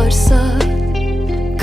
varsa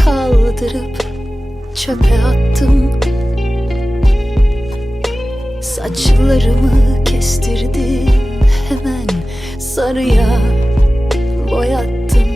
kaldırıp çöpe attım. Saçlarımı kestirdim hemen sarıya boyattım.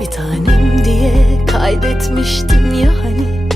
Bir tanem diye kaydetmiştim ya hani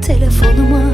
telefonuma.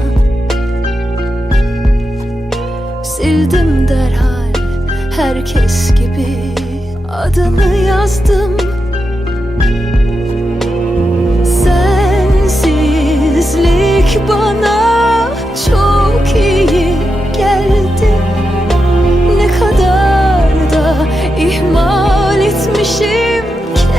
Sildim derhal herkes gibi adını yazdım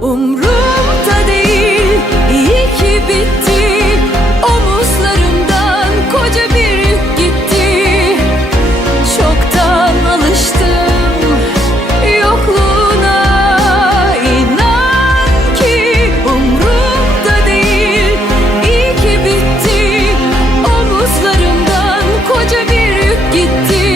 Umru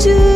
do